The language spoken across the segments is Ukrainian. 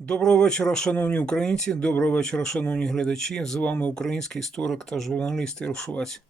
Доброго вечора, шановні українці, доброго вечора, шановні глядачі. З вами український історик та журналіст Іршуваць.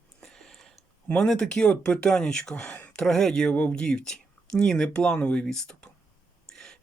У мене такі от питаннячко. Трагедія в Авдіївці. Ні, не плановий відступ.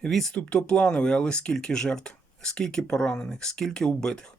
Відступ то плановий, але скільки жертв, скільки поранених, скільки убитих,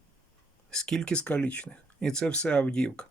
скільки скалічних. І це все Авдіївка.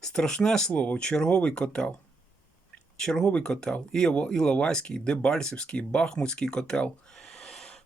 Страшне слово черговий котел. Черговий котел. І Іловайський, Дебальцевський, Бахмутський котел.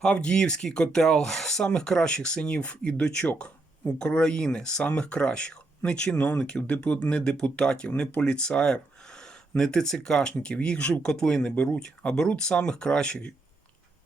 Авдіївський котел, самих кращих синів і дочок України, самих кращих. Не чиновників, не депутатів, не поліцаїв, не ТЦКшників. Їх же в котли не беруть, а беруть самих кращих.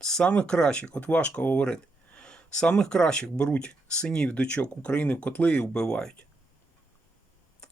Самих кращих, от важко говорити. Самих кращих беруть синів і дочок України в котли і вбивають.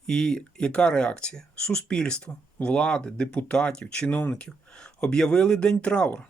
І яка реакція? Суспільство, влади, депутатів, чиновників об'явили день траура.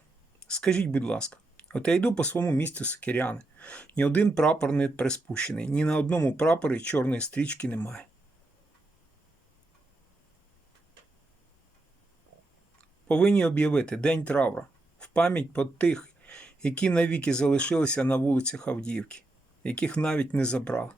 Скажіть, будь ласка. От я йду по своєму місцю Сокиряни. Ні один прапор не приспущений, ні на одному прапорі чорної стрічки немає. Повинні об'явити День траура в пам'ять про тих, які навіки залишилися на вулицях Авдіївки, яких навіть не забрали.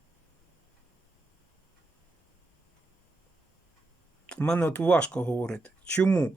У мене от важко говорити. Чому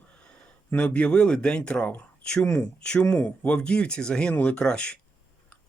не об'явили День траура? Чому? Чому в Авдіївці загинули кращі?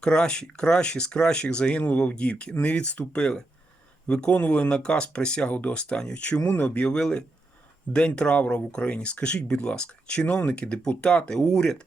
Кращі, кращі з кращих загинули в Авдіївці. Не відступили. Виконували наказ присягу до останнього. Чому не об'явили День траура в Україні? Скажіть, будь ласка, чиновники, депутати, уряд,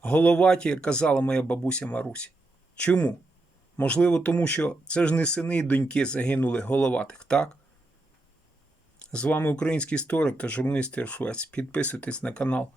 головаті, як казала моя бабуся Маруся. Чому? Можливо, тому що це ж не сини і доньки загинули головатих, так? З вами український історик та журналіст Швець. Підписуйтесь на канал.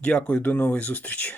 Дякую, до нової зустрічі.